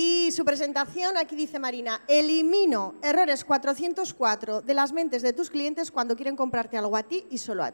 Y su presentación aquí dice Marina, elimino errores 404 de las mentes de tus clientes cuando quieren comprarte algo aquí y solo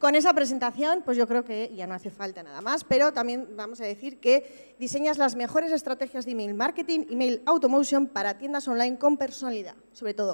Con esa presentación, pues yo creo que ya falta nada más, pero también podemos decir que diseñas las mejores estrategias de marketing y mail automation para las tiendas online con personalidad, sobre todo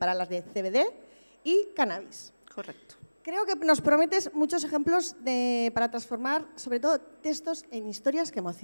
para la de y canales. Creo que nos promete muchos ejemplos de para las personas, sobre todo estos y historias que nos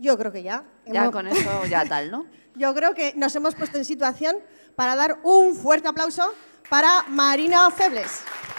Yo creo que ya, ya ¿no? Yo creo que nos hemos puesto en situación para dar un fuerte aplauso para María Pérez.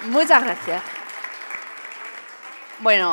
Muchas gracias. Bueno,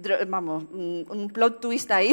creo que vamos, un blog twist ahí.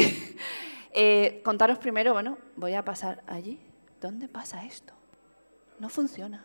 Eh, contaros primero, bueno, voy a pasar aquí. No funciona.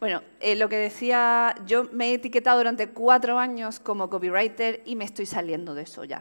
Bueno, lo que decía, yo me he etiquetado durante cuatro años como copywriter y me estoy saliendo en esto ya.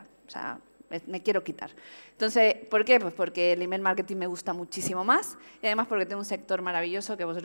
Me quiero quitar. Entonces, ¿por qué? Pues porque el marketing me gusta muchísimo más. Y además por el concepto maravilloso de los que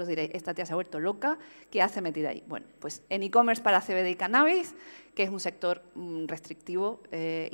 sobre el producto que hace metido. Bueno, pues el e-commerce para hacer el cannabis, es un sector muy restrictivo,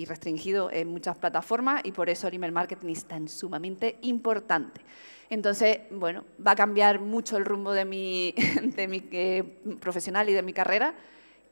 restringido en muchas plataformas y por eso el marketing es sumamente importante. Entonces, bueno, va a cambiar mucho el grupo de mi, escenario de mi carrera.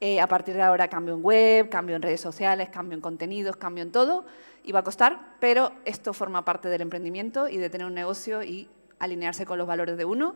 Y a partir de ahora con el web, cambio de redes sociales, cambio contenido, cambio todo, y va a costar, pero esto forma parte del emprendimiento y de gran negocio y a mí me hace por los valores de uno,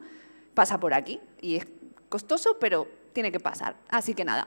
pasa por aquí. Es costoso, pero tiene que empezar, así que nada.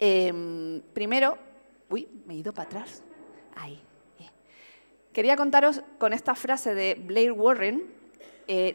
Eh, primero, quería contaros con esta frase de Blair Warren,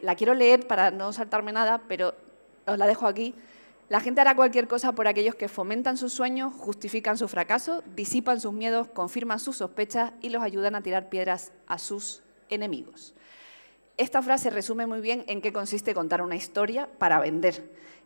la quiero leer para no se tome nada, pero la dejo aquí. La gente hará cualquier cosa por aquellos que fomentan sus sueños, justifican su fracaso, disipan sus miedos, confirman su sospecha y los ayudan a tirar piedras a sus enemigos. Esta frase resume muy bien en qué consiste contar una historia para vender.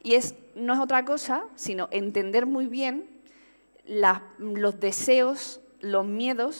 Y es no otra cosa, sino entender muy bien la, los deseos, los miedos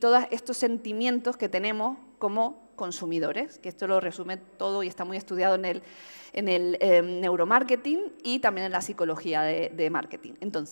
todos estos sentimientos que tenemos como consumidores. Esto lo resume todo lo que hemos estudiado en el, el, neuromarketing y también la psicología del marketing.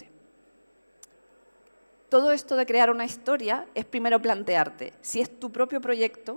todo esto de crear una historia primero plantearte si es tu propio proyecto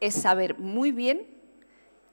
es saber muy bien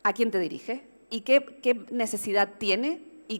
a quién te qué, qué necesidad tiene,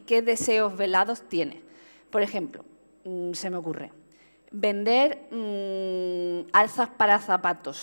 qué deseos velados tiene. Por ejemplo, vender alzas para zapatos,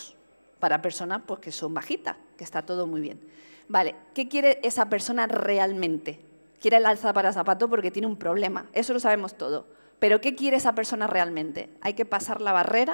para personas con discapacidad. Vale, ¿qué quiere esa persona realmente? Quiere el alza para zapatos porque tiene un problema, eso lo sabemos todos. Pero ¿qué quiere esa persona realmente? Hay que pasar la barrera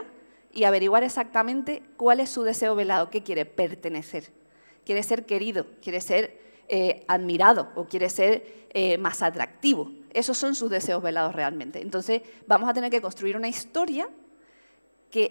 y averiguar exactamente cuál es su deseo de la que quiere pertenecer. Quiere ser querido, quiere ser eh, admirado, quiere ser eh, más atractivo. Esos son sus deseos realmente. Entonces, vamos a tener que construir una historia que,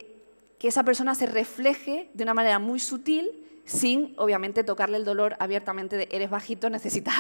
que esa persona se refleje de una manera muy sutil, sin, obviamente, tocar el dolor abiertamente de que el bajito necesita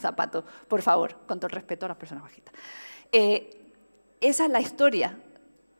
zapatos. Por favor, eh, esa es la historia.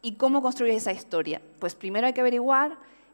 ¿Y cómo construir esa historia? Pues primero hay que averiguar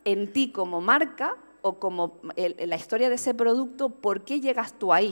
en ti como marca o como la historia de ese producto, por qué llega actual,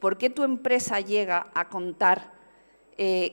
por qué tu empresa llega a contar eh,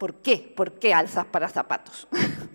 por qué, por qué para zapatos.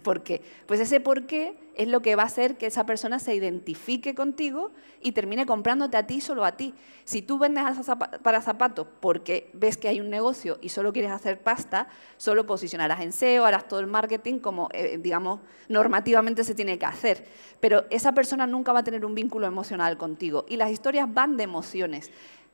Porque no sé por qué es lo que va a hacer que esa persona se identifique contigo y te viene contando a ti solo a ti. Si tú vendes zapatos para zapatos porque es un negocio y solo quieres hacer pasta, solo posicionar a SEO, a el marketing como, eh, digamos, normativamente se tiene que hacer. Pero esa persona nunca va a tener un vínculo emocional contigo. Las historias van de emociones.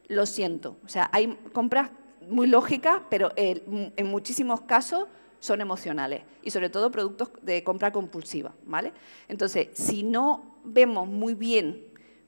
Lo siento. O sea, hay compras muy lógicas, pero eh, en muchísimos casos son emocionales. Y sobre todo que de compra compulsiva. ¿vale? Entonces, si no vemos muy bien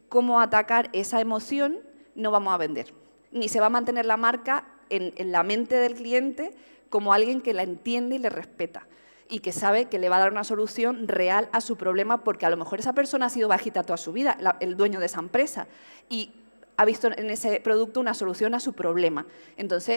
cómo atacar esa emoción, no vamos a vender. Y se va a mantener la marca en la mente del cliente como alguien que la entiende y la respeta. Y que sabe que le va a dar una solución real a su problema, porque a lo mejor esa persona ha sido mágica toda su vida, la, el de esa empresa. Y ha visto en ese producto una solución a su problema. Entonces,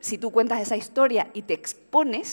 si tú cuentas esa historia y te expones,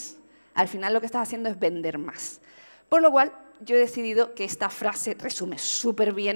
al final lo que estás haciendo es pedir más. Por lo cual, yo he decidido que esta frase súper bien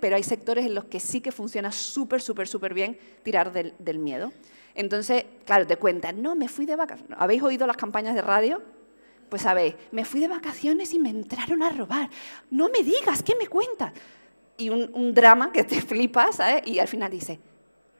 pero hay sectores en los que sí que funciona súper, súper, súper bien tirar del miedo. Entonces, claro, te me fui de. ¿Habéis oído las campañas de radio? ¿Sabéis? Me fui de y me dijeron No me digas, ¿qué me cuentas? Un, drama que te flipas, ¿sabes? Y hace una.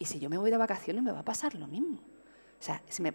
Si me de me pasa a mí. O sea, si me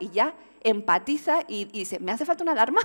y ya empatiza y se me una alarma,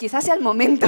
es el momento.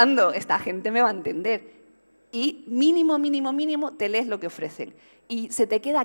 Que hablando? Esta gente me va a entender. Mínimo, mínimo, mínimo, te veis lo que ofrece. Y se te queda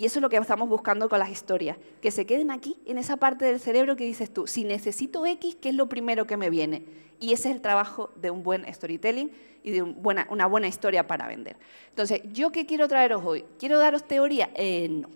eso es lo que estamos buscando con la historia. Que se queden aquí, en esa parte del cerebro que dice, pues si necesito X, ¿qué es lo primero que me viene? Y ese es el trabajo de un buen storytelling y una, buena historia para mí. Entonces, ¿yo qué quiero daros hoy? Quiero daros teoría clínica.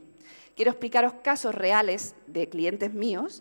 Quiero explicar casos reales de clientes míos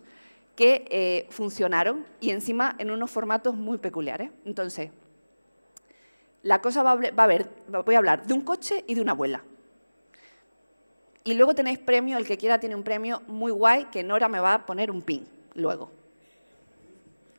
que eh, funcionaron y encima en una formato muy peculiar. Entonces, la cosa va a a hablar de un coche y una abuela. Y luego tenéis premio, el que quiera tener premio muy guay, que no la va a poner un y bueno.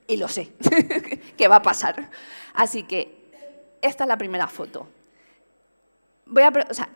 ¿Qué va a pasar? Así que, esta es la primera foto.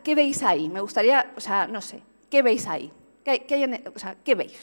¿qué veis ahí? Me gustaría, o sea, no sé, ¿qué veis ahí? ¿Qué, qué, qué veis?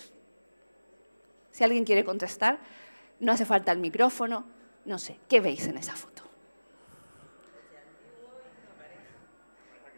Si alguien quiere contestar, no se falta el micrófono, no sé, ¿qué veis?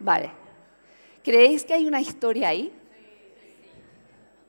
Vale. ¿Creéis que hay una historia ahí?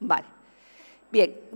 Vale.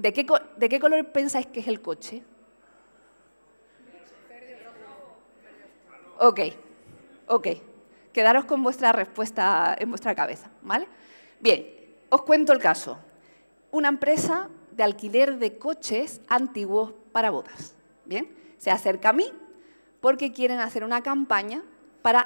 ¿De qué, de qué color pensáis que es el coche? Ok. Ok quedaros con vuestra respuesta en esta cabeza. ¿vale? Bien, os cuento el caso. Una empresa de alquiler de coches antiguo para otros. Se acerca a mí porque quieren hacer una campaña para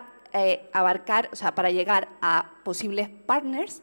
eh, avanzar, o sea, para llegar a posibles partners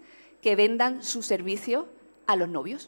que vendan sus servicios a los novios.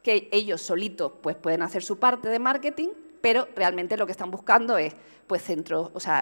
Que ellos solitos pueden hacer su parte de marketing, pero realmente lo que están buscando es, pues, o sea,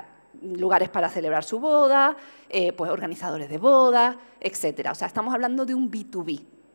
lugares para celebrar su boda, eh, poder realizar su boda, etc. O sea, estamos hablando de un B2B.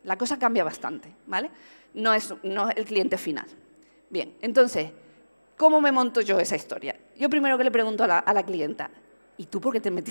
La cosa cambia bastante, ¿vale? No es, no el cliente final. Bien, entonces, ¿cómo me monto yo esa historia? Yo primero le pregunto a la, a la cliente, ¿y qué currículum?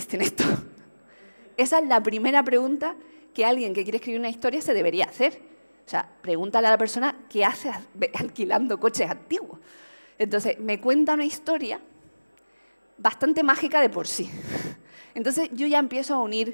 Esa es la primera pregunta que alguien que tiene una historia se debería hacer. O sea, pregúntale a la persona qué hace investigando coches activos. Entonces, me cuenta la historia bastante mágica de por sí. Entonces yo ya empiezo a ver,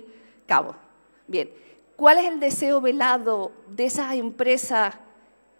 ¿cuál es el deseo velado de esa empresa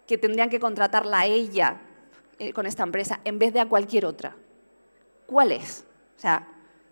que tendría que contratar a ella con esa empresa en a cualquier otra? ¿Cuál es? O sea,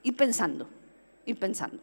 y pensando, y pensando,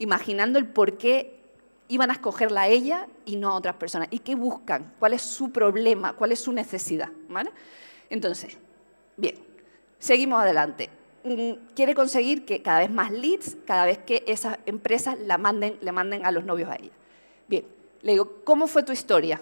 imaginando el por qué iban a escogerla a ella y no a otra persona. ¿Y? ¿Cuál es su problema? ¿Cuál es su necesidad? Entonces, seguimos adelante quiere conseguir que cada vez más leads, cada vez que esas empresas la manden, la manden a los novedades. Bien, ¿cómo fue tu historia?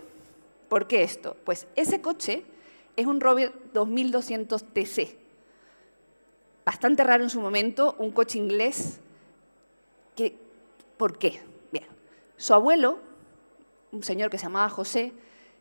¿Por qué esto? Pues ese coche tiene un Robert 2200 PC. Bastante raro en su momento, un coche inglés. ¿Por qué? Su abuelo, un señor que se llamaba José,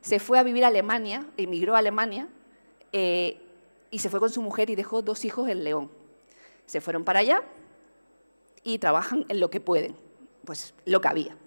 se fue a vivir a Alemania, vivió a Alemania, eh, se fue con su mujer y después de siete metros se fueron para allá y trabajan en lo que pueden, localmente.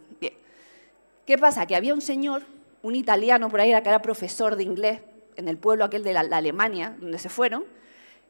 ¿Qué pasa? Que había un señor, un italiano, por ahí acá, profesor de inglés, en el pueblo que era de Alemania, donde se fueron,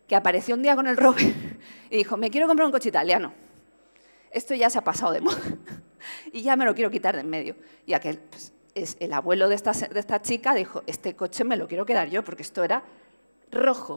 que apareció un día con el Robin y dijo, me quiero comprar un coche italiano. Este ya se ha pasado de mundo. Y ya me lo quiero quitar en medio. Ya que el abuelo de esta, esta chica dijo, este coche me lo quiero quedar yo, porque esto era rojo.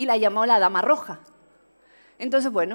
Y la llamó la dama roja. Entonces, bueno,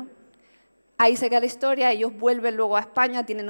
ahí se la historia, ellos vuelven luego a España, que en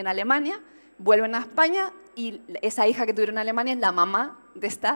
Alemania, vuelven a España y esa hija que vive en Alemania es la mamá de esta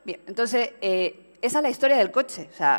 Entonces, eh, esa es la historia del coche, o sea,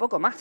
poco más.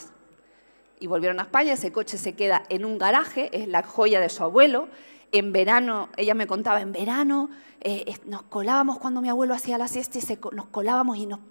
Volvieron a España, ese coche se queda en un garaje, es la joya de su abuelo, en verano, ella me contaba, en verano, nos colábamos cuando mi abuelo hacía las fiestas, nos colábamos y nos.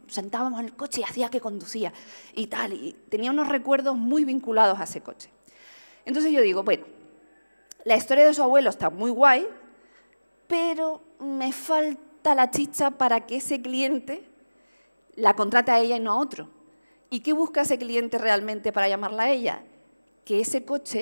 Teníamos recuerdos muy vinculados a ese coche. Entonces yo digo, bueno, la historia de su abuelo está muy guay, pero mensual para pizza para que ese cliente la contrata ella, no a otro. Y tú buscas el cliente realmente para llamar a ella. Que ese coche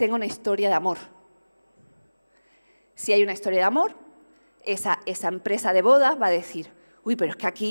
tenga una historia de amor. Si hay una historia de amor, esa, esa empresa de bodas va a decir, uy, pero aquí,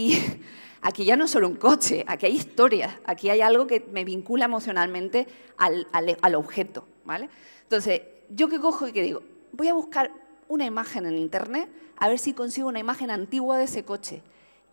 aquí ya no solo un aquí hay historia, aquí hay algo que me vincula emocionalmente al, al, al objeto. ¿vale? Entonces, yo digo que digo, quiero buscar una imagen en internet, a ver si consigo una imagen antigua de ese coche.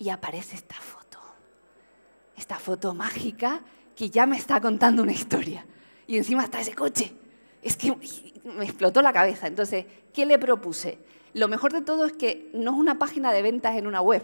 Y aquí esta foto magnífica y ya nos está contando una historia. Y yo, coche, es que me explotó la cabeza. Entonces, ¿qué le propuse? Lo mejor de todo es que no una página de venta en una web.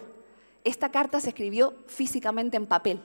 Esta página escribió físicamente en papel.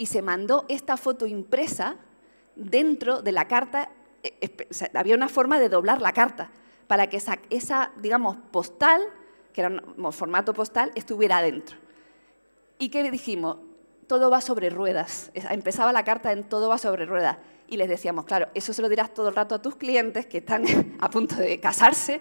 Y se montó esta foto impresa dentro de la carta. Había una forma de doblar la carta para que esa, esa digamos, postal, que era un formato postal, estuviera ahí. Y entonces dijimos, todo va sobre ruedas. Empezaba la carta y todo va sobre ruedas. Y le decíamos, claro, es que si lo hubieras colocado aquí, pierdes que está a punto de pasarse,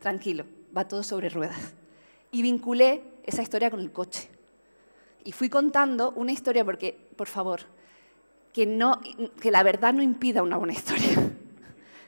tranquilo, vas a sobre ruedas. Y vinculé esa historia un poco. Estoy contando una historia porque, por favor, que, no, que la verdad me impida una buena historia.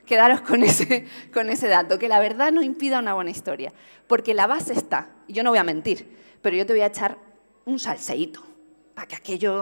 Quedaron con ese, con ese dato, que la verdad impida una buena historia. Porque la base está, yo no voy a mentir, pero yo voy a echar un salseito yo,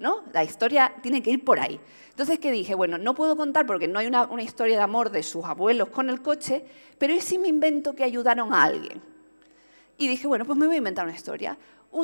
¿no? La historia tiene que ir por ahí. Entonces, ¿qué dice? Bueno, no puedo contar porque no es una, una historia de amor de su abuelo con el coche, pero es un invento que ayuda a alguien.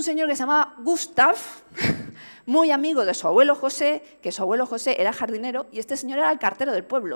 Un señor que se llamaba Gustav, muy amigo de su abuelo José, de su abuelo José, que era jardinero, y este señor era el cartero del pueblo.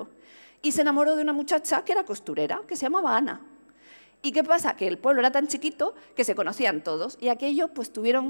Y se enamoró de una muchacha que era que se llamaba Ana. ¿Y qué pasa? Que el pueblo era tan chiquito que se conocían todos. Y aquellos que estuvieron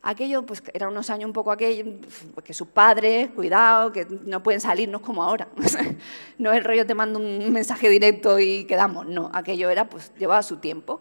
aquellos eran unos años un poco aburridos, porque sus padres, cuidado, que no pueden salirnos como ahora. No es rollo tomando un mensaje directo y te damos, no, aquello era, llevaba su tiempo.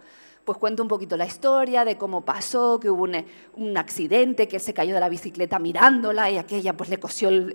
Pues un poquito la historia de cómo pasó, que hubo un, accidente, que se cayó la bicicleta mirándola, y que ella le cayó el,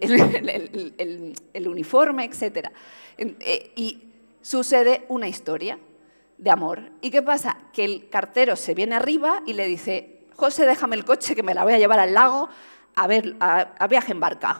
uniforme, etc. Sucede una historia de amor. ¿Y qué pasa? Que el cartero se viene arriba y te dice, José, déjame el coche que me la voy a llevar al lago a ver, a, a ver embarcar.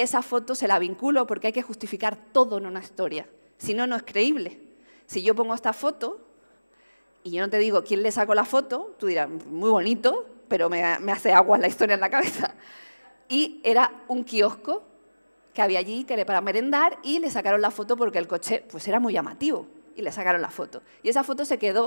Esa foto se la vinculo porque hay que justificar todo una historia. Si no, no es creíble. Y yo pongo esta foto, yo te digo, ¿quién le saco la foto? Cuida, muy bonito, pero me, me hace agua la historia en la cabeza. Y era un kiosco que había allí que le mar y le sacaron la foto porque el coche pues, era muy llamativo. Y le sacaron la foto. Y esa foto se quedó,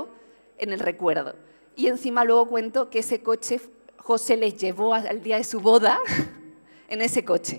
que se recuerda y encima luego cuento que ese coche José le llevó a la día de su boda en ese coche.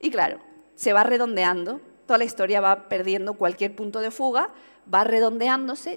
Y claro, se va redondeando. Toda la historia va perdiendo cualquier punto de fuga, va redondeándose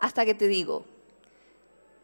hasta que te digo,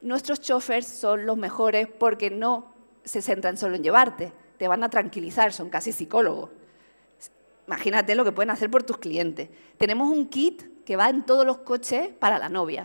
nuestros choferes son los mejores porque no se sientan solo llevarte, te van a tranquilizar, son casi psicólogos. Imagínate lo que pueden hacer por tus clientes. Tenemos un kit que va en todos los coches para las novias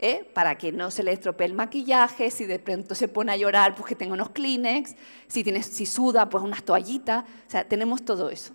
para que no se le toquen maquillaje, si después se pone a llorar porque se pone crímenes, si tienes se suda con una toallita, o sea, tenemos todo eso.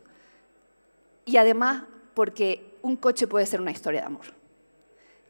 Y además, porque un coche puede ser una historia de amor.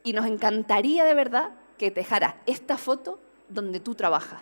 Nos encantaría de verdad que dejara esta foto donde tú trabajas.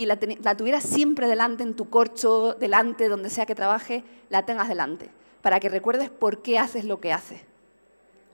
La, la tuviera siempre delante en tu coche, delante donde sea que trabajes, la tengas delante, para que recuerdes por qué haces lo que haces.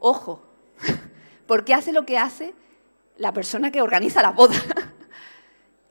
Ojo, ¿Por qué hace lo que hace la persona que organiza la cosa?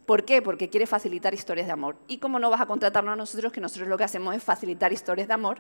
¿Por qué? Porque quiere facilitar historias de amor. ¿Cómo no vas a comportarnos nosotros que nosotros lo que hacemos es facilitar historias de amor?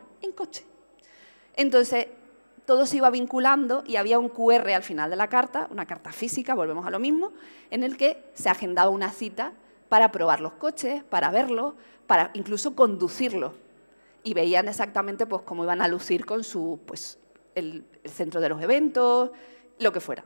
Entonces, todo se iba vinculando y había un QR al final de la carta, física, volvemos a lo mismo, en el que se agendaba una cita para probar los coches, para verlos, para incluso conducirlos. Y veían exactamente cómo iban a decir con su, centro de los eventos, lo que fuera.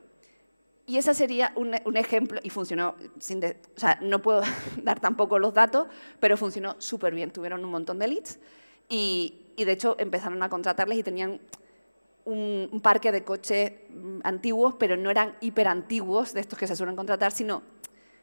Y ese sería un, ejemplo que funcionó. O sea, no puedo tampoco los datos, pero funcionó súper bien. Y de hecho, empezó a acompañar enseñando un parque de coches antiguos, pero no eran hiper antiguos, que se suelen encontrar, sino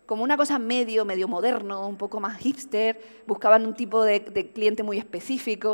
como una cosa muy medio moderna, que como hipster, buscaban un tipo de, cliente muy específico,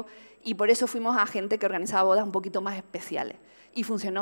y por eso hicimos a gente que organizaba las películas especiales. Y funcionó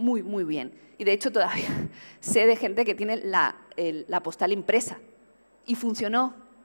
muy, muy bien. Y de hecho, sé de gente que tiene la, la postal impresa. Y funcionó,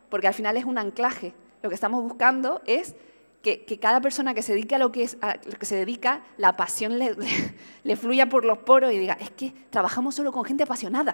porque al final es una clase. Lo que estamos buscando es que, que, cada persona que se dedica a lo que es, que se dedica, la pasión le, le fluya por los poros y trabajamos solo con gente apasionada.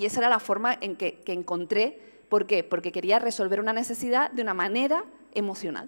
Y esa era la forma que, que, que porque quería resolver una necesidad de una manera emocional.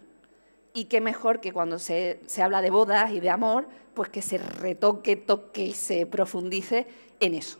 Que mejor que cuando se, habla de bodas y de amor, porque se retoque, porque se profundice en eso.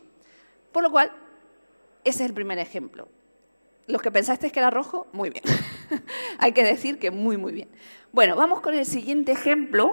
Con lo cual, es el primer ejemplo. Lo que pensaste que era rojo, muy bien. Hay que decir que es muy, muy bien. Bueno, vamos con el siguiente ejemplo.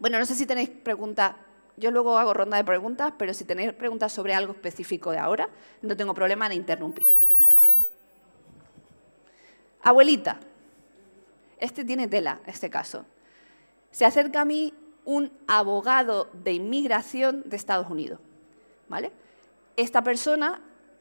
Bueno, si tenéis preguntas. Yo luego hago la preguntas, pero si tenéis preguntas sobre algo específico ahora, no tengo problema en interrumpir. Abuelita, este tiene tema en este caso. Se acerca a mí un abogado de migración de Estados Unidos. ¿vale? Esta persona,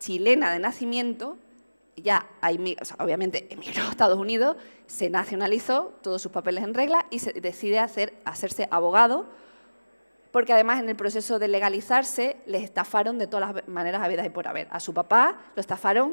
chilena de nacimiento, ya obviamente en Estados Unidos, se nacionalizó, pero se fue la entrega y se decidió hacer, hacerse abogado, porque además en el proceso de legalizarse le pasaron de todas las maneras la vida económica. A su papá le pasaron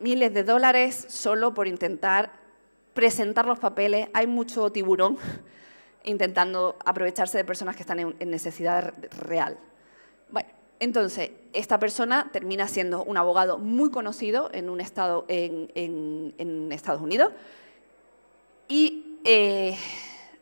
miles de dólares solo por intentar presentar los papeles. Hay mucho tiburón intentando aprovecharse de personas que están en, necesidad real. Bueno, entonces, esta persona termina siendo un abogado muy conocido en un estado en, Estados Unidos y eh,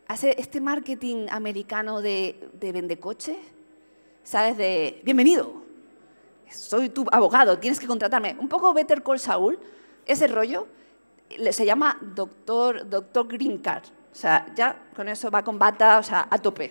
hace este marketing americano de, de, de coche, ¿sabes? De, bienvenido, soy tu abogado, tienes que contratarme. Un poco vete con Saúl, ese rollo, que se llama doctor, doctor clínica. O sea, ya con eso va a pata, o sea, a tope,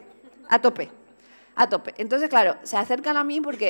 a tope, a tope. Entonces, claro, se acercan a mí porque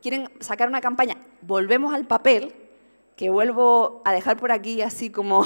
quieren sacar una campaña. Volvemos al papel, que vuelvo a dejar por aquí así como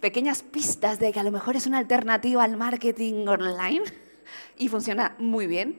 pequeñas pistas que a lo mejor es una alternativa al más que tiene y funciona muy bien.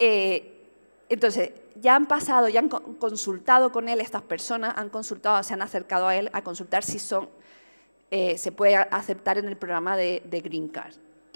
Eh, entonces, ya han pasado, ya han consultado con él esas personas, han consultado, se han aceptado a él, han consultado son, eh, se puede aceptar en el programa de clínica.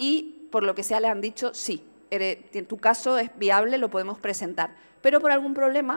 Y por lo que se ha visto, sí, en tu caso es viable, lo podemos presentar. Pero por algún problema,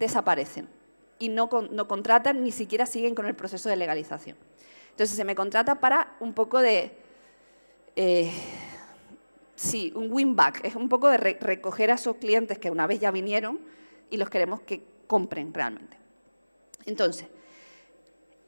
desaparece. Y no, no contratan ni siquiera sigue con el proceso de legalización. Entonces, se me contrata para un poco de eh, un win es un poco de recoger a esos clientes que una vez ya dijeron que queremos que compren. Entonces,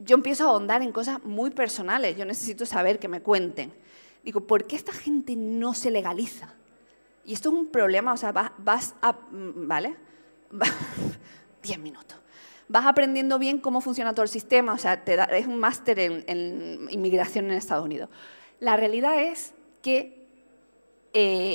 yo empiezo a ahorrar en cosas muy personales, yo necesito saber que me cuentan. Digo, ¿por qué esta gente no se legaliza? Es un problema, o sea, vas, vas a, ¿vale? Aprendiendo bien cómo funciona todo el sistema, o sea, te daré un máster en, migración en Estados Unidos. La realidad es que eh,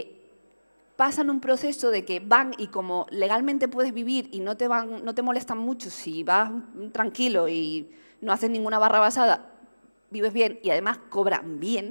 pasan un proceso de que el banco, como legalmente puedes vivir, no te, va, no te molesta mucho, y vas tranquilo y no haces ninguna barra basada, vives bien y además cobras bien,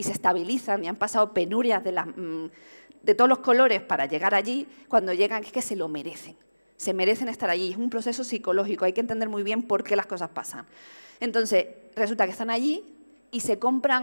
se estabiliza, y has pasado penurias de, de todos los colores para llegar allí, cuando llegas a se lo mereces. Se merecen estar allí. Es un proceso psicológico, hay que entender muy bien por qué las cosas pasan. Entonces, resulta que están allí y se compran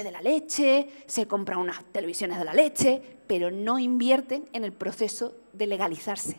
la leche, se compra una televisión de la leche, pero no invierten en el proceso de legalizarse.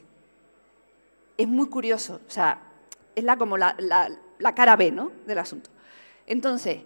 Es muy curioso, o sea, es la, como la, la, la cara B, ¿no? Entonces,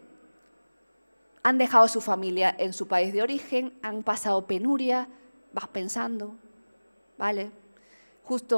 han dejado su familia en su país de origen, han pasado penurias, van pensando, vale, justo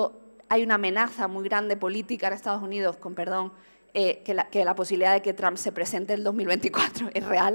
hay una amenaza muy grande política de Estados Unidos contra eh, la, que la posibilidad de que Trump se presente en 2024 es real,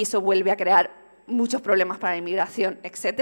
eso vuelve a crear muchos problemas para la inmigración, etc.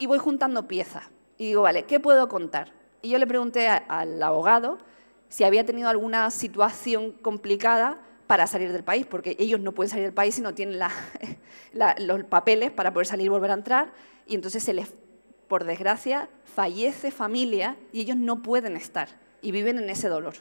Y voy juntando piezas. Digo, vale, ¿qué puedo contar? Yo le pregunté al abogado si había alguna situación complicada para salir del país, porque ellos no pueden salir del país y no tienen los papeles para poder salir y volver a estar, y entonces, por desgracia, fallece familia, ellos no pueden estar y viven en ese dolor.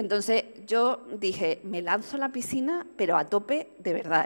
Entonces, yo dije, me lanzo a la piscina, pero a tope de verdad.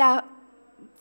La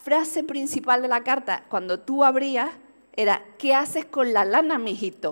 frase principal de la carta, cuando tú abrías, era, ¿qué haces con la lana, mijito?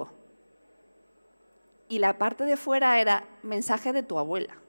Y la parte de fuera era, mensaje de tu abuela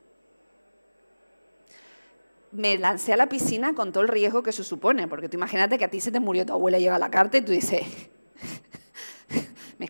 me lancé a la piscina con todo el riesgo que se supone, porque imagínate que a ti se te murió tu abuelo de la cárcel y dice,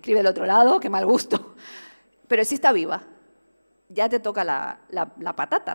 y del otro lado, la gusto. Pero sí está viva. Ya te toca la, la, la patata.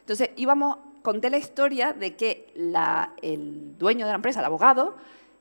Entonces, aquí vamos a contar la historia de que la, el dueño de la empresa, abogado,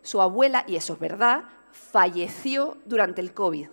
su abuela, y eso es verdad, falleció durante el COVID.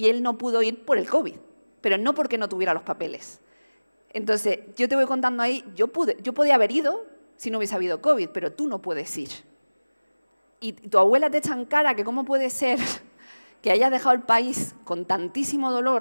Él no pudo ir por el COVID, pero no porque no tuviera los papeles porque yo tuve contar mal, yo pude, yo podía haber ido si no hubiese habido COVID, pero tú no puedes ir. Tu abuela te cara que cómo puede ser que haya dejado el país con tantísimo dolor,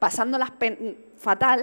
pasando las fatal,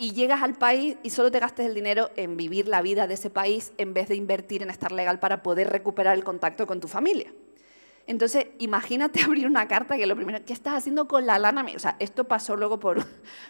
y llegas al país, solo te el dinero en vivir la vida de ese país, en vez de invertir en el para poder recuperar el contacto con tu familia. Entonces, imagínate tú en una carta que lo que me estás haciendo por la lana, sea, esto pasó luego por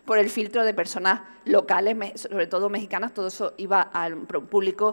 por el círculo de personas locales, sobre todo mexicanas, que eso iba al público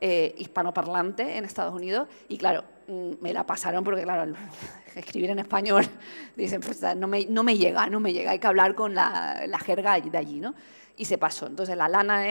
que estaba normalmente en Estados Unidos, y claro, me la pasaron por la escribir en español, y no me, llega, no me llega, hay que hablar con la, la jerga y tal, ¿no? ¿Qué pasó? Desde la lana de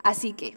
Así que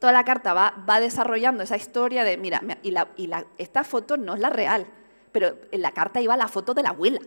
toda la carta va, desarrollando esa historia de mira, mira, mira, esta foto no es la real, pero la carta va la foto de la abuela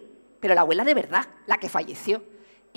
pero la abuela de verdad, la que falleció.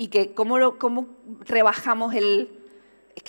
Y que cómo, lo, cómo rebasamos y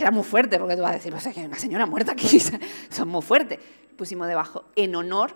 era muy fuerte, porque lo decir, así no era muerte, es muy fuerte. Y se rebasó en honor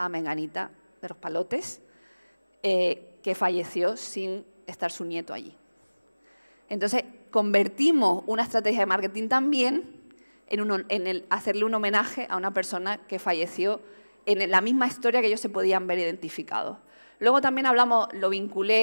a Bernadita, porque eh, que falleció sin estar su vida. Entonces, convertimos una estrategia de marketing también en hacerle un homenaje a una persona que falleció en la misma que ellos se ver identificados. Luego también hablamos, lo vinculé,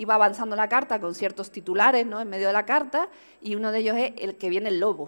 iba avanzando la carta por ciertos titulares, no me dio la carta, y uno de ellos es el que viene el logo,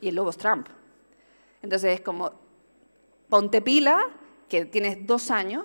y logo está. Entonces, como que tienes dos años,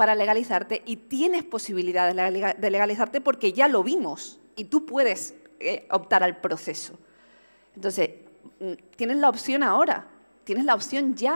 para legalizarte, y tienes posibilidad de, de legalizarte porque ya lo vimos, tú puedes eh, optar al proceso. Entonces, tienes la opción ahora, tienes la opción ya,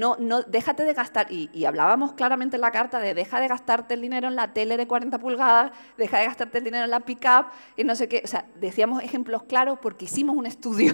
no, no, déjate de gastar, y hablábamos claramente en la carta, de deja de gastarte dinero en la tele de 40 pulgadas, deja de gastarte dinero en la pica, y no sé qué, o sea, decíamos ejemplos claros porque hicimos un estudio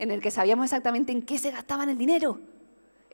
en el que sabíamos exactamente en qué se gastaba dinero.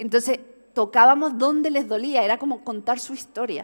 Entonces, tocábamos dónde me podía, era como contar su historia.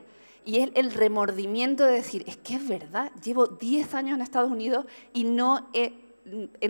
Es el remordimiento de los de ¿verdad? Llevo 10 años en Estados Unidos y no he,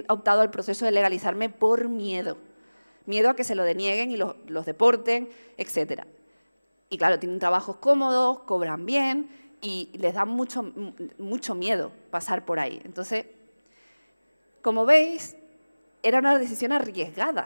optado el proceso de legalizarme por miedo que se lo deriven los, los deportes, etc. Claro, tiene un trabajo cómodo, cobran bien, te da mucho, mucho miedo pasar por ahí. Entonces, como ves, era una decisión arriesgada,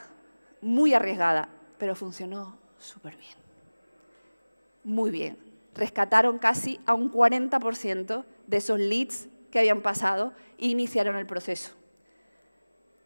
muy arriesgada. Muy bien. Rescataron casi a un 40% de esos leads que habían pasado y iniciaron el proceso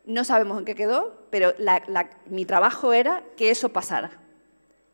no sabemos qué quedó, pero la, la, mi trabajo era que eso pasara.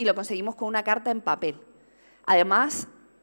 Lo conseguimos con una carta en papel. Además,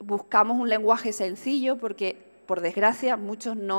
buscamos un lenguaje sencillo porque, por desgracia, muchos no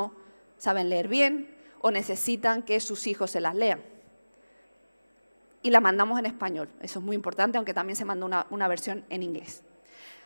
saben leer bien o necesitan que sus hijos se la lean. Y la mandamos en español. Es muy importante porque también se mandó una, una versión en inglés.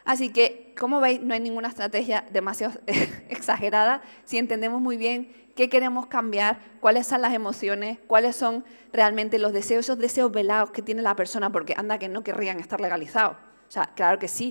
Así que, como veis, no hay ninguna estrategia demasiado exagerada sin entender muy bien qué queremos cambiar cuáles son las emociones, cuáles son realmente los deseos, esos lado que tiene la persona porque anda a realizar realizado. O sea, claro que sí,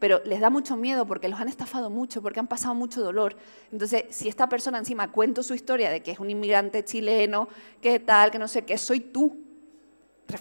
pero que da mucho porque no han pasado mucho, porque han pasado mucho dolor. Entonces, si esta persona encima cuenta su historia de que es un inmigrante chileno, qué tal, no sé, qué soy tú,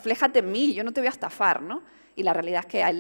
déjate bien, yo no te voy a ¿no? Y la verdad es que hay,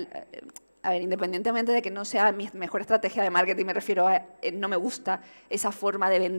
forma de que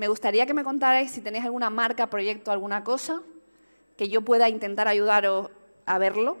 me gustaría que me contarais si tenemos una marca, proyecto, alguna cosa, que yo pueda intentar ayudaros a verlo.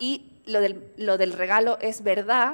Y lo, de, lo del regalo es verdad,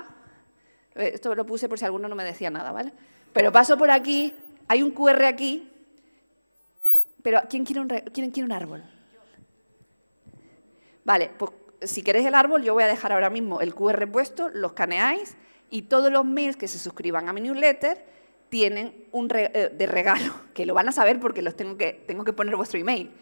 pero esto lo puse alguno no me decía ¿vale? Pero paso por aquí, hay un QR aquí, pero aquí tiene un tiene Vale, si queréis algo, yo voy a dejar ahora mismo el QR puesto, lo escaneáis, y todos los meses que suscriban a mi newsletter tienen un regalo, que lo van a saber porque lo tengo que poner los primeros.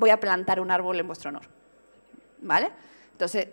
Voy a plantar un árbol de vuestro ¿Vale? Entonces,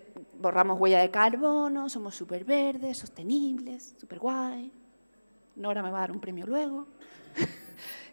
pegamos huella de carbono, somos súper verdes, no, no.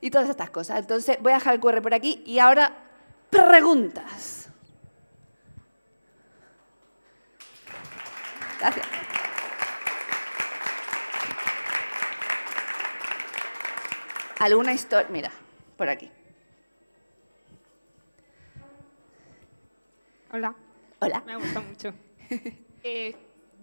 Y todas estas cosas. Entonces, voy a dejar el correo por aquí. Y ahora, preguntas. alguna historia.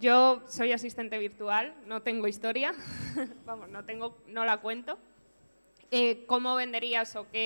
Yo soy asistente virtual, no tengo historia, no, la cuento. ¿Cómo vendrías con qué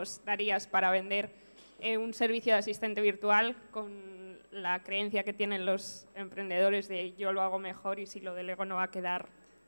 consejos darías para verte un servicio de asistente virtual con la experiencia que tienen los emprendedores y yo lo hago mejor y si lo que no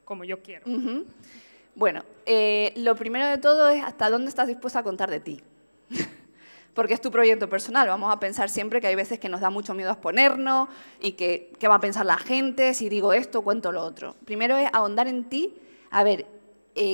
como yo quiero? Bueno, lo primero de todo es hasta dónde está dispuesto a contar porque es un proyecto personal, vamos a pensar siempre que hay que nos da mucho menos ponernos y que qué va a pensar la gente, si digo esto, cuento lo otro. Primero es ahondar en ti, a ver, si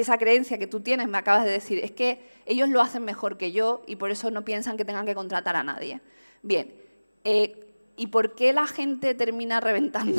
esa creencia que tú tienes la acabas de decir, es que ellos lo hacen mejor que yo y por eso no piensan que tengo que contratar a nadie. Bien, ¿y por qué la gente termina reventando?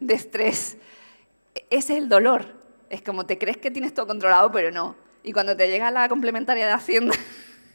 Después, es el dolor como te crees que tienes controlado, pero no. Y cuando te llega la complementaria de las piernas,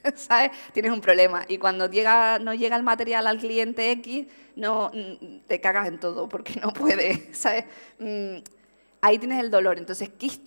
¿sabes? Tienes un problema. Y cuando llega, no llega el material al cliente, no, te cagan todo. No puede, ¿sabes?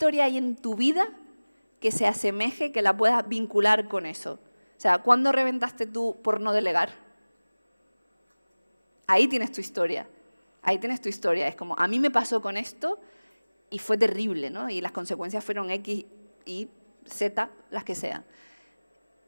Historia tu vida que se asemeje, que la puedas vincular con eso? O sea, ¿cuándo reventaste tú por no llegar? Ahí tienes tu historia. Ahí tienes tu historia. Como a mí me pasó con esto, fue terrible, ¿no? Y las consecuencias fueron sean.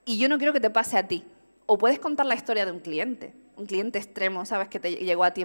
Y yo no creo que te pase a ti. O puedes contar la historia del estudiante y tú queremos saber que te llegó a tu.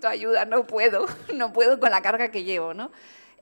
Necesito ayuda, no puedo, no puedo con la carga que quiero, ¿no?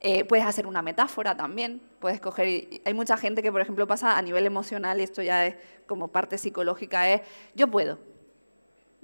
Que después hacer una metáfora también. Pues coger, hay mucha gente que, por ejemplo, pasa a nivel emocional y esto ya es como parte psicológica, es, no puedo,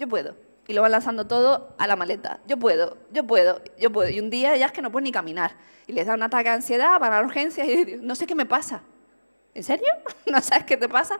no puedo y va lanzando todo a la maleta. Yo puedo, yo puedo, yo puedo. Y un día ya que no puedo ni caminar. Y le da una ataque de ansiedad para un gente y no sé qué me pasa. ¿Serio? ¿No sabes qué te pasa?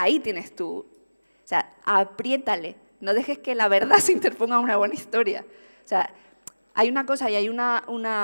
Ahí tienes tú. O sea, atrévate. No decir que la verdad siempre fue una buena historia. Hay una cosa hay una, una,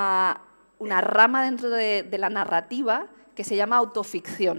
una rama dentro de la narrativa que se llama autoficción.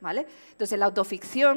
¿vale? Entonces, la autoficción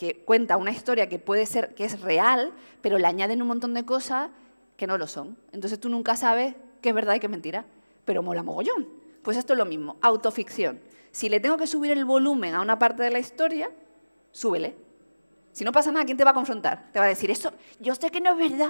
que cuenta una historia que puede ser real, pero le añaden un montón de cosas que no lo son. Entonces tú nunca sabes qué es verdad es mentira. Pero bueno, como yo. Pues esto es lo mismo, autoficción. Si le tengo que subir el volumen a una parte de la historia, sube. Si no pasa nada, ¿quién te va a consultar? Para decir esto, yo sé que la vida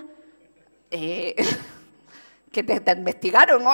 ¿no?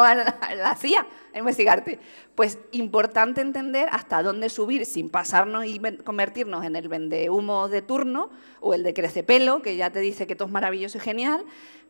O a la CIA a investigarte. Pues importante entender hasta dónde subir, si pasarlo y convertirlo en el vende humo de turno o el de que pelo, que ya te dice que es maravilloso ese menú,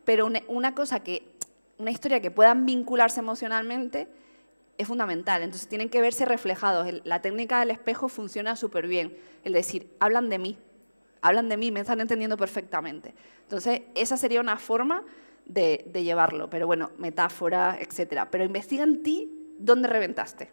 pero una cosa que una historia que puedan vincularse emocionalmente es fundamental. Tiene que verse reflejado. La clínica de reflejo funciona súper bien. Es decir, hablan de mí, hablan de mí, me están entendiendo perfectamente. Entonces, esa sería una forma de, de llevarlo, pero bueno, metáfora, etc. Pero el en ti, ¿dónde reventiste?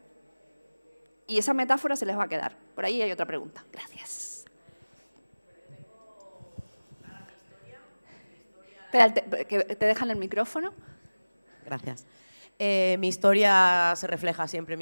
Y esa metáfora se le marca. Ahí micrófono. Eh, mi historia se refleja siempre en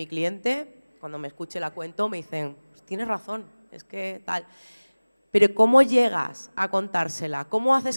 como la. Pero ¿cómo llegas cosas de las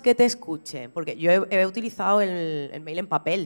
que yo escucho. Yo he utilizado el, el papel,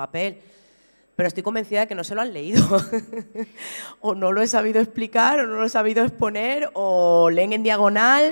papel. Pero estoy convencida de que eso lo hace Cuando lo he sabido explicar, no lo he sabido exponer, o lees en diagonal,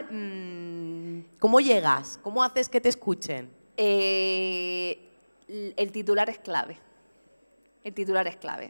¿cómo llegas? ¿Cómo haces que te escuchen? El, el titular es clave. El titular es clave.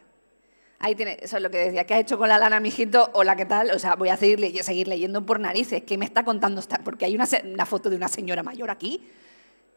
Ahí tienes que eso con la gana diciendo, hola, ¿qué tal? O sea, voy a seguir leyendo, seguir leyendo por narices, que me está contando. Yo no sé, una foto de una señora más aquí.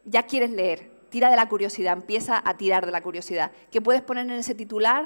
Ya quiero leer, tira de la curiosidad, empieza a tirar la curiosidad. Que puedes poner ese titular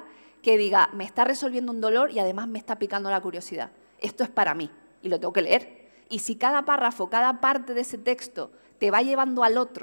que diga, me está resolviendo un dolor y además me está explicando la curiosidad. Esto es para mí, pero puedo leer. Que si cada párrafo, cada parte de ese texto te va llevando al otro,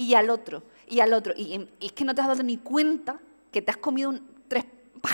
y al otro, y al otro, y no te das ni cuenta que te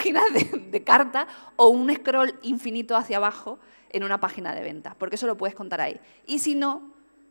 estoy o un scroll infinito hacia abajo en una página de porque eso lo puedes contar ahí. Y si no,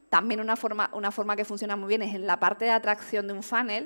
también una forma, una forma que funciona muy bien es la parte de atracción del funnel,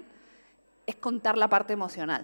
contar la parte emocional.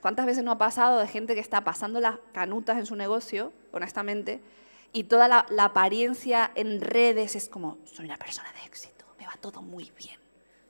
¿Cuántas veces no ha pasado gente que está pasando la pasando de su negocio esta y toda la, la apariencia en redes es como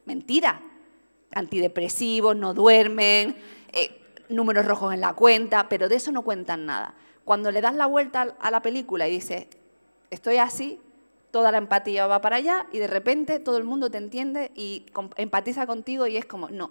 mentira. Antidepresivos, no duermen, números no ponen la cuenta, pero eso no cuenta. Cuando le das la vuelta a la película y dices, estoy así, toda la empatía va para allá, y de repente todo el mundo te entiende, empatiza contigo y es como, no.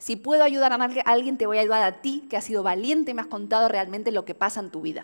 Si puedo ayudar a alguien, te voy a ayudar a ti, que has sido valiente, me has contado realmente lo que pasa en tu vida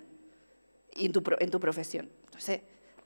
y tu, tu profesión.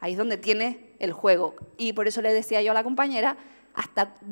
Ahí es donde el juego. Y por eso le decía yo a la compañera,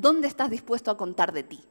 ¿dónde estás dispuesto a contar de ti?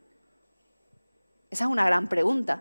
Una gran pregunta.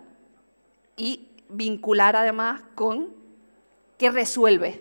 Y vincular además con qué resuelve.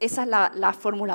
Esa es la, la fórmula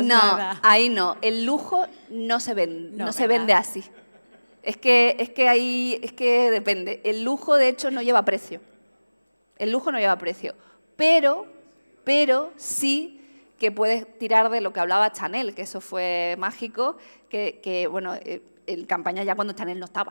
básica. No, ahí no. El lujo no se ve, no se vende así. Es que, es que ahí, que el, lujo de hecho no lleva precio. El lujo no lleva precio. Pero, pero sí que puedes tirar de lo que hablaba Chanel, que eso fue mágico, que, que bueno, que el campaña cuando salió no estaba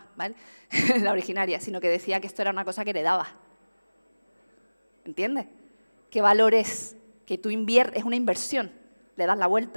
en la originaria, sino que decía que esto era una cosa heredada. ¿Entiendes? ¿Qué valores que inviertes una inversión? Te das la vuelta.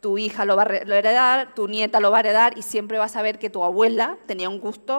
Tu hija lo va a heredar, tu nieta lo va a heredar y siempre vas a ver que tu abuela tenía un gusto.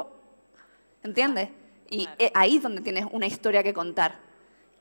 ¿Entiendes? Y ahí donde tienes una historia que contar.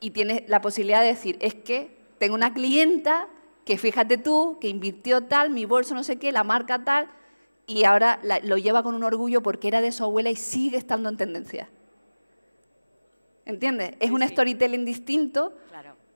Y tienes la posibilidad de decir, es que tengo una clienta que fíjate tú, que insistió tal, mi bolso no sé qué, la marca tal, y ahora la, lo lleva con un orgullo porque era de su abuela y sigue estando en. ¿Entiendes? Es una historia distinto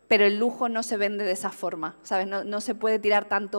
pero el lujo no se ve de esa forma. O sea, no, se puede tirar tanto,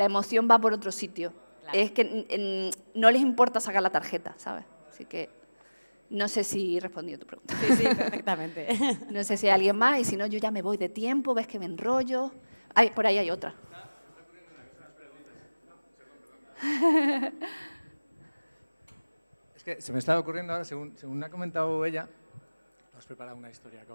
la emoción va por otro sitio. Este, no les importa sacar la receta. Así que no sé si me contento. no sé si alguien más, si no me voy de tiempo, de hacer el rollo, ahí fuera ella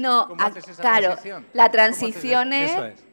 No, claro, la transición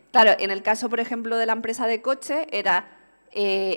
claro, en el caso, por ejemplo, de la empresa de coche, era, eh,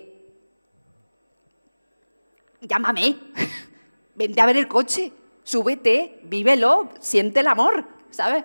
llámame, ya en el coche, súbete, vívelo, siente el amor, ¿sabes?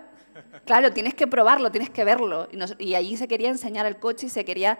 Claro, tienes que probarlo, tienes que verlo. Y ahí se quería enseñar el coche se quería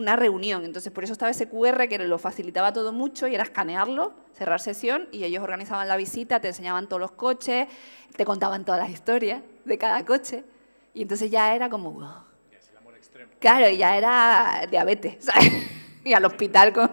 una reunión. Por eso estaba ese QR que lo facilitaba todo mucho, y era escanearlo por la sesión, y yo me a la visita, te los coches, te contaban toda la historia de cada coche. Y entonces ya era como, claro, ya era diabetes. Y al hospital con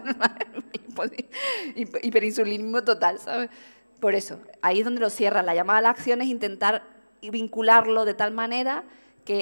interiorismo total. Por eso, ahí es donde cierra la llamada a la acción es intentar vincularlo de tal manera que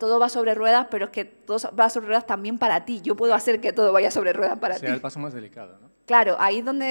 todo va sobre ruedas, pero que todo va sobre ruedas también para ti. Yo puedo hacer que todo vaya sobre ruedas para ti. Claro, ahí donde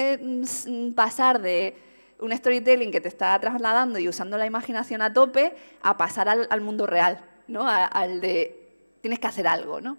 sin pasar de una storytelling que te estaba trasladando y usando la imaginación a tope a pasar al, al mundo real, ¿no? A, a, tienes que hacer algo, ¿no?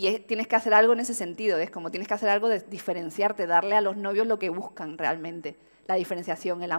Y tienes que hacer algo en ese sentido, es como tienes que hacer algo de diferencial, que vaya a los medios lo que la diferenciación en la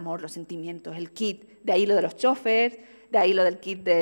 y de ahí de los choferes, de ahí lo de, de,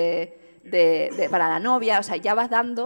de, de, para la novia, o sea, ya vas dando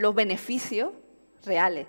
los beneficios reales.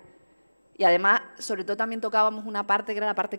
Y además, sobre todo también una parte de la parte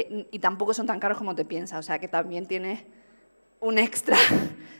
y, tampoco son tan caros como piensan, o sea que también tienen un exceso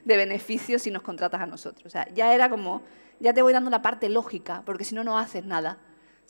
de beneficios y nos conforman a. O sea, ya era como, ya te voy dando la parte lógica, porque si no, no va a hacer nada.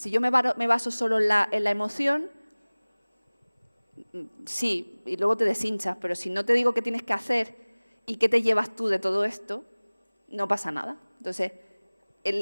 Si yo me, me baso solo en la, en la emoción, sí, y luego te dicen, pero si no te digo que tienes que hacer, ¿qué te llevas tú de todo esto? No pasa nada. Entonces,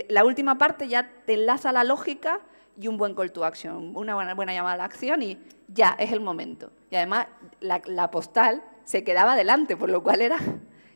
la última parte ya enlaza la lógica de un buen cultural, una buena llamada a la acción ya es el momento. Y además, la, la total se quedaba adelante, por lo cual era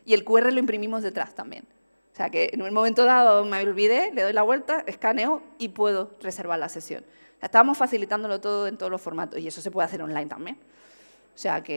que cuero le imprimimos de todas partes. O sea, que en un momento dado me olvidé, de una vuelta, escaneo y puedo reservar la sesión. Estamos facilitándole todo en todo formato y eso se puede hacer online también. O sea, que,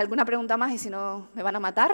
¿alguna pregunta más? Si no, me van a matar.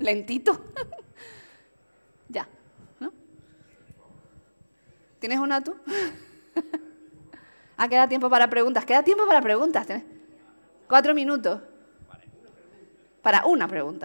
Me quito. Tengo una ¿Ha quedado tiempo para preguntas? ¿Queda tiempo para preguntas? Cuatro minutos. Para una pregunta.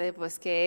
Que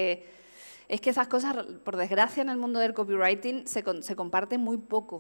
que que esas cosas, por desgracia en el mundo del copywriting se, se comparten muy poco.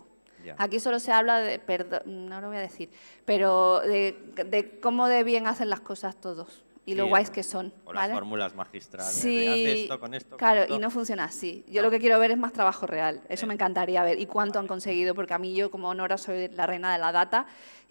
A veces se habla de pero eh, cómo deberían hacer las cosas y luego así son. Claro, no funciona así. Yo lo que quiero ver es más trabajo real. Me encantaría ver cuánto has conseguido con el como no habrás podido dar nada la data.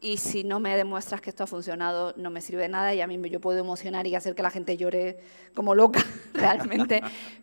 Y si no me demuestras que esto ha funcionado, no me sirve nada y a mí me puedo imaginar que hacer trabajos que yo como loco, realmente, que,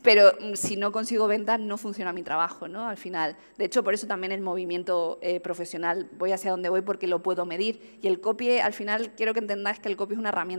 pero si no consigo ventas, no funciona mi trabajo, ¿no? Al final, de hecho, por eso también el movimiento del profesional, voy a hacer el porque lo puedo medir, el coche, al final, creo que tenga, el coche es una herramienta más.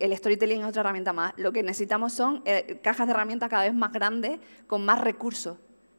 El storytelling es una herramienta más. Lo que necesitamos son eh, de herramientas vez más grandes, más recursos.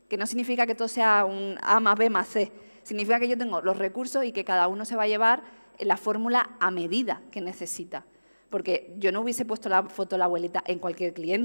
Que no significa que sea A más B más C, significa que yo tengo los recursos y que cada uno se va a llevar la fórmula a medida que necesita porque yo no hubiese la foto de la abuelita en cualquier.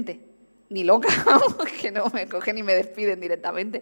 Y yo, que no, no y me despido directamente.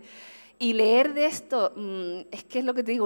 Y luego de esto, ¿qué es lo que digo?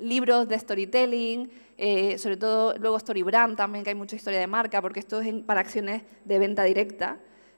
Libros de storytelling, eh, sobre todo luego Storybrat, también tenemos historia de marca, porque estoy para acciones de venta directa,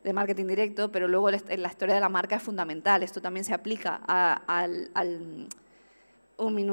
de marketing directo, pero luego la historia de la marca es fundamental, esto también se aplica al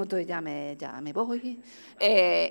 que ya tengo. Eh,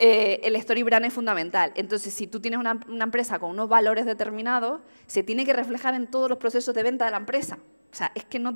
el equilibrio es fundamental, porque si tienes una, una empresa con unos valores determinados, se tiene que reflejar en todos los procesos de venta de la empresa. O sea, es que no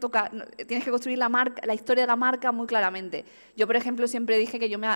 que construir la, marca, la historia de la marca muy claramente. Yo, por ejemplo, siempre dije que yo me,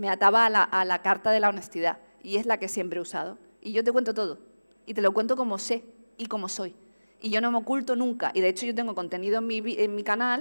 me ataba a la, a la carta de la honestidad, y es la que siempre. Y yo te cuento todo, y te lo cuento como sé, como sé. Y yo no me oculto nunca, y de hecho yo tengo contenido en mi vídeo y canal,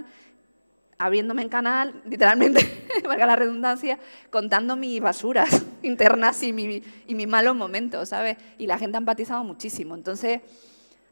abriéndome el canal, literalmente, para la redundancia, contando mis basuras internas y mis, mis malos momentos, ¿sabes? Y la gente ha empatizado muchísimo. Entonces,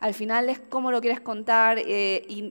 al final, ¿cómo lo voy a explicar? Eh,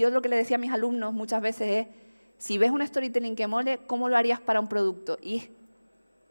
yo lo que le decía a mis alumnos muchas veces es, si ves una historia que ¿cómo lo harías para un producto?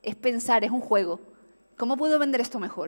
Es pensar, en un juego. ¿Cómo puedo vender este?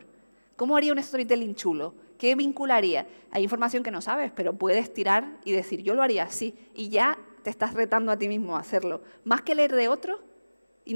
¿Cómo haría una historia muy chulo? ¿Qué vincularía? Hay información que no sabes, pero puede inspirar y decir, yo lo haría así. Ya estás retando a ti mismo a hacerlo. Más que leer de otro,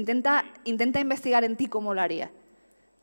intenta, intenta investigar en ti como la área.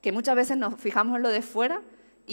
Que muchas veces nos fijamos en lo de fuera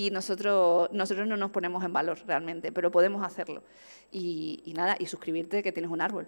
y nosotros, nosotros no nos ponemos en realmente, pero podemos hacerlo. Y se escribe que tenemos algo.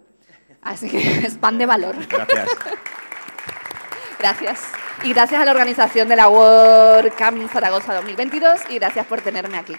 Así que expande valor. gracias. Y gracias a la organización de la World Camp Zaragoza de los Técnicos y gracias por tenerme aquí.